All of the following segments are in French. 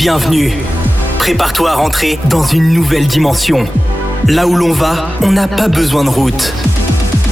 Bienvenue. Prépare-toi à rentrer dans une nouvelle dimension. Là où l'on va, on n'a pas besoin de route.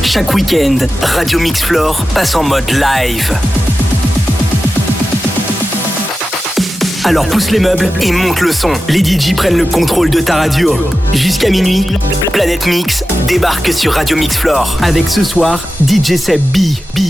Chaque week-end, Radio Mix Floor passe en mode live. Alors pousse les meubles et monte le son. Les DJ prennent le contrôle de ta radio. Jusqu'à minuit, Planète Mix débarque sur Radio Mix Floor. Avec ce soir, DJ Seb B. B.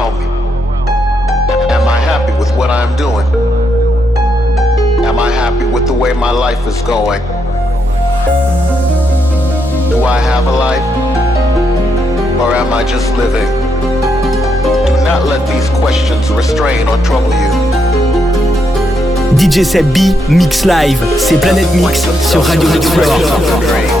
DJ B Mix Live, c'est Planète Mix sur Radio say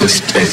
this tape.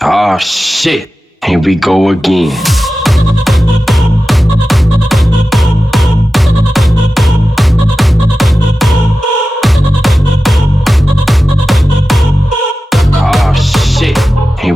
Ah, shit. Here we go again.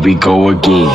We go again.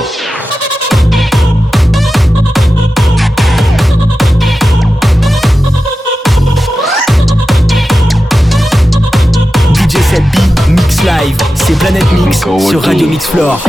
DJ Set Mix Live, c'est Planète Mix sur Radio Mix Floor.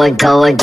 Go going.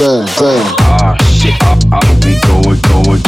Ah, shit, I, I we going, going,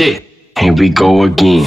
shit. Here we go again.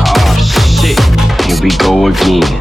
Oh shit. Here we go again.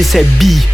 DJ Seb B.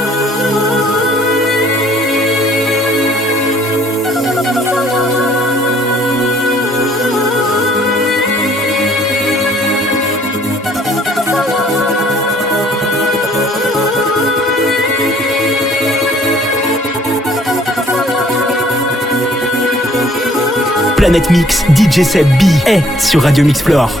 Planète Mix, DJ Seb B est sur Radio Mix Floor.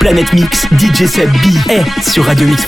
Planète Mix, DJ Seb B est sur Radio Mix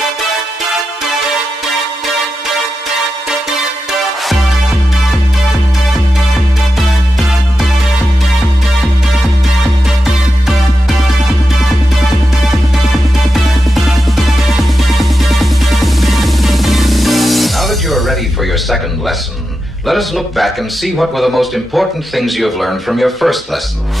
see what were the most important things you have learned from your first lesson.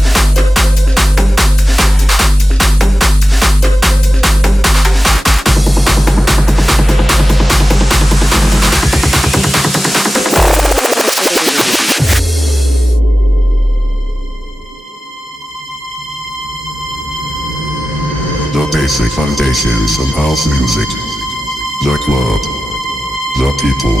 the people,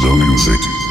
the music.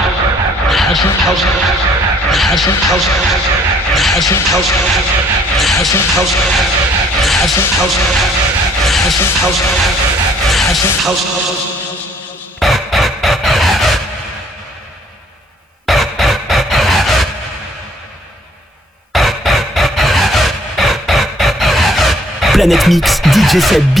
Seb B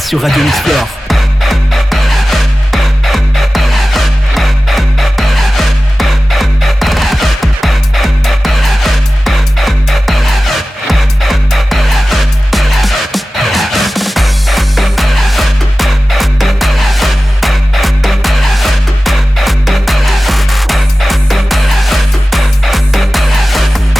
sur Radio Mix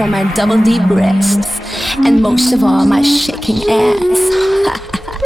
from my double D breasts, and most of all, my shaking ass.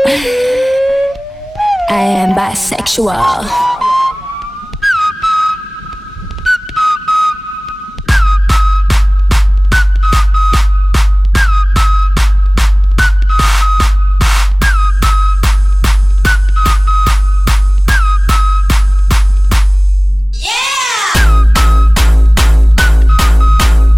I am bisexual.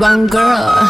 One girl.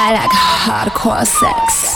I like hardcore sex.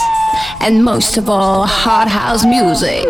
And most of all, hard house music.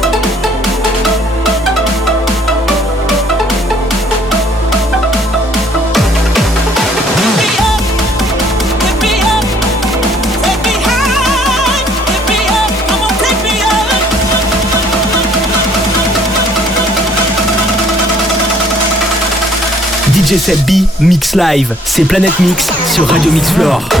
Live. C'est Planète Mix sur Radio Mix Floor.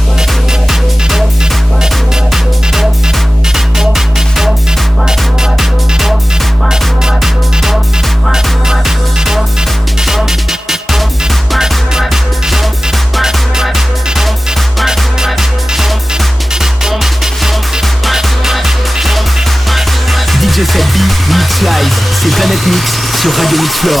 Sur Radio Mix Floor.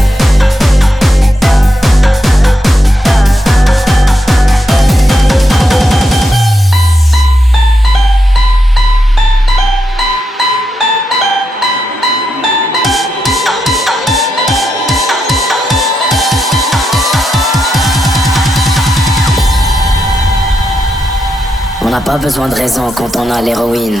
Nai. besoin de raison quand on a l'héroïne.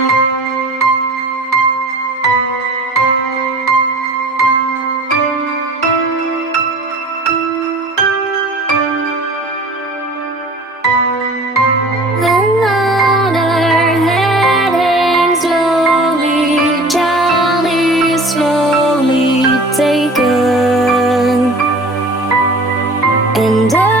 wonder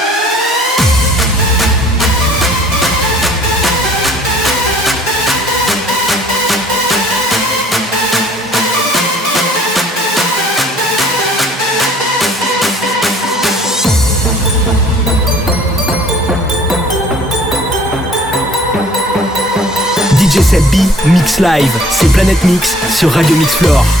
Radio Mix.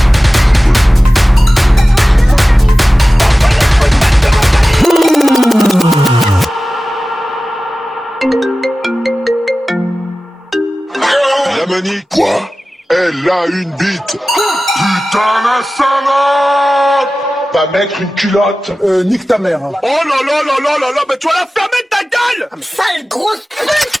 culotte. Euh, nique ta mère. Hein. Oh là là là là là là, mais tu vas la fermer ta gueule ah, Sale grosse pute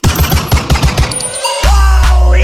Oh oui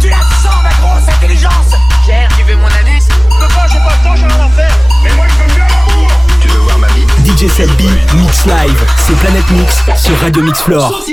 Tu la sens ma grosse intelligence Gère, tu veux mon anus Je peux pas, j'ai pas le temps, j'ai rien à faire. Mais moi je veux bien l'amour Tu veux voir ma vie? DJ Selby, Mix Live, c'est Planète Mix sur Radio Mix Floor.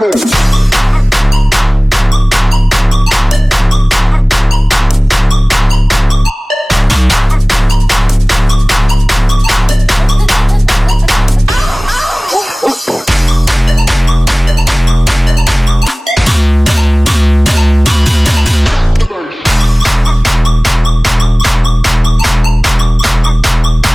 Never.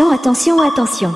Attention, attention, attention.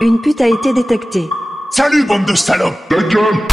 Une pute a été détectée. Salut, bande de salopes gueule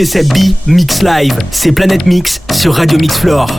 DJ B, Mix Live, c'est Planète Mix sur Radio Mix Floor.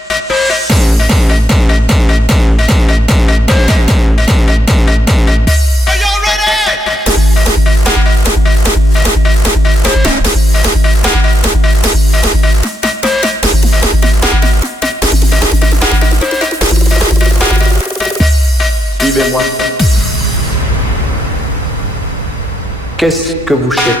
coucher.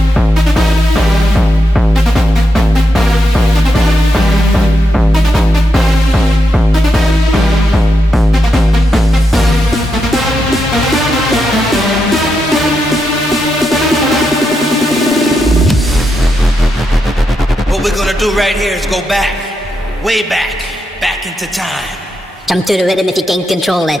to the rhythm if you can't control it.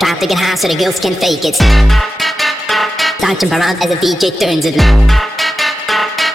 Try to get high so the girls can fake it. Start Dancing around as the DJ turns it.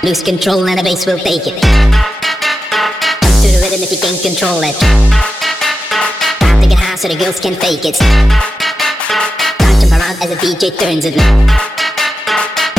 Lose control and the bass will take it. Come to the rhythm if you can't control it. Try to get high so the girls can fake it. Start Dancing around as the DJ turns it.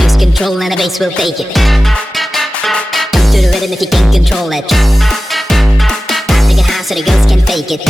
Lose control and the bass will take it. Come to the rhythm if you can't control it mine so the girls can fake it.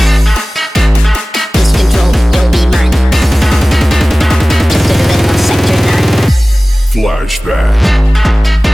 Lose control, you'll be mine. Jump to the rhythm of Sector 9. Flashback.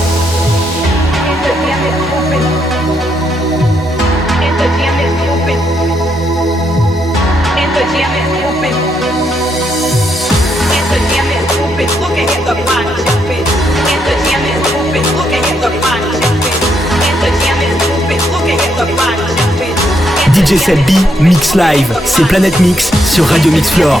Planète Mix sur Radio Mix Floor.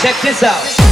Check this out.